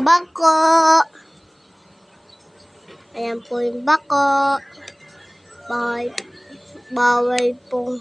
bako. Ayan po yung bako. Bawal, bawal pong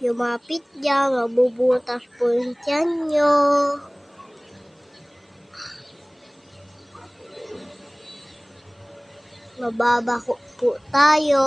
lumapit dyan. Mabubutas po yung tiyan nyo. Mababako po tayo.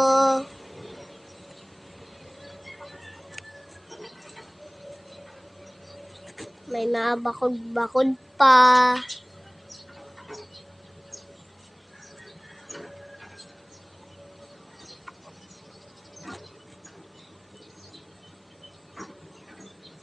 May nabakod-bakod pa.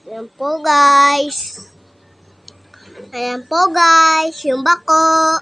Ayan po guys. Ayan po guys, yung bako.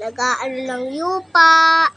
Nag-aano ng yupa.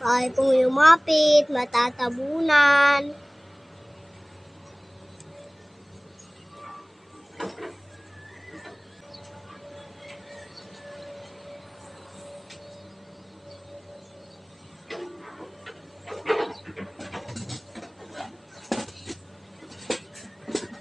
Ay pong lumapit, matatabunan.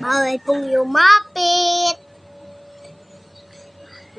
Bawal pong lumapit.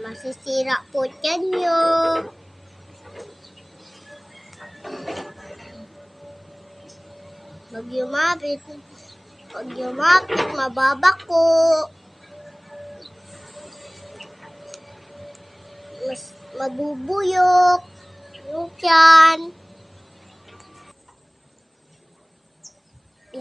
Masisira po tiyan nyo. Pag lumapit, pag lumapit, mababako. Mas mabubuyok. Yung tiyan.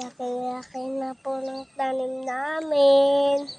Laki-laki na po ng tanim namin.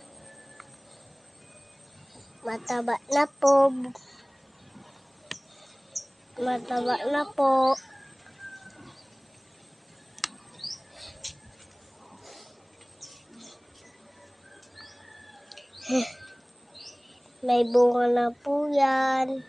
Mataba na po. Mataba na po. May bunga na po yan.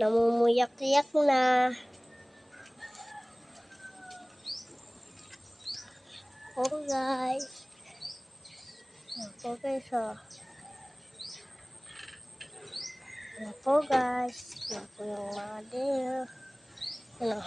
Namumuyak-yak na. Oh guys. Ako guys oh. Guys. Yan yung mga deer. Ano?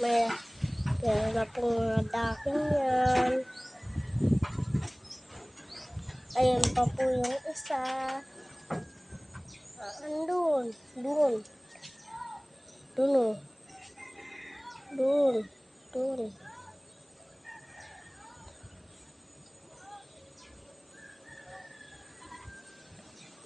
May meron na pong mga daking yan. Ayan pa po yung isa. Ah, andun. Dun. Dun oh. Dun. Dun.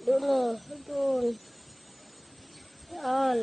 Dun oh. Dun. Yan.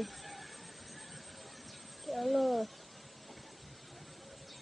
Yan oh.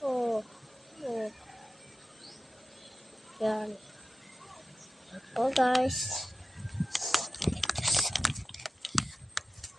Oh. Oh. Yan. Yan po guys.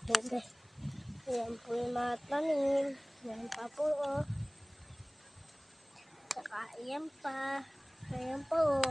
Okay. Yan po yung mga tanim. Yan pa po oh. Saka yan pa. Ayan po oh.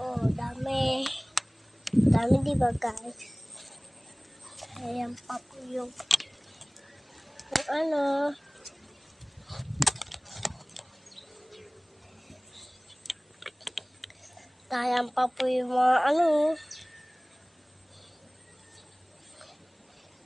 Oh, dami. Dami di ba guys? Ayan pa po yung yung ano. Ayan pa po yung mga ano.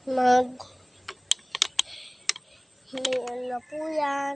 Mag may ano po yan.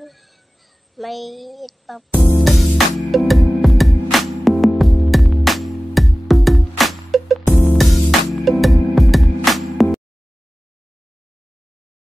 May ita po.